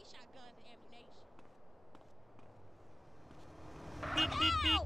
We shot guns and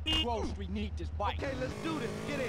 ammunition. Grove Street need this bike. Okay, let's do this. Get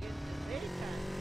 in. Break daytime.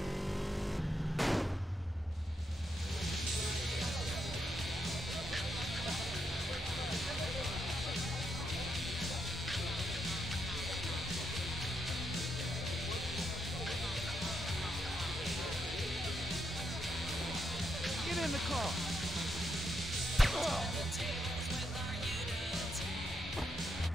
Get in the car.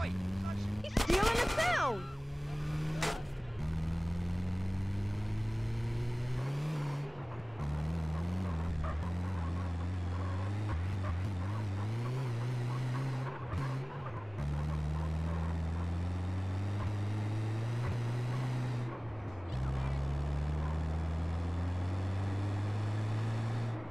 Oi! Stealing the sound!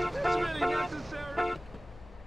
Is this really necessary?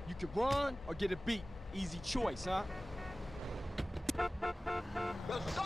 You can run or get a beat. Easy choice, huh?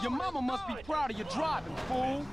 Your mama must be proud of your driving, fool.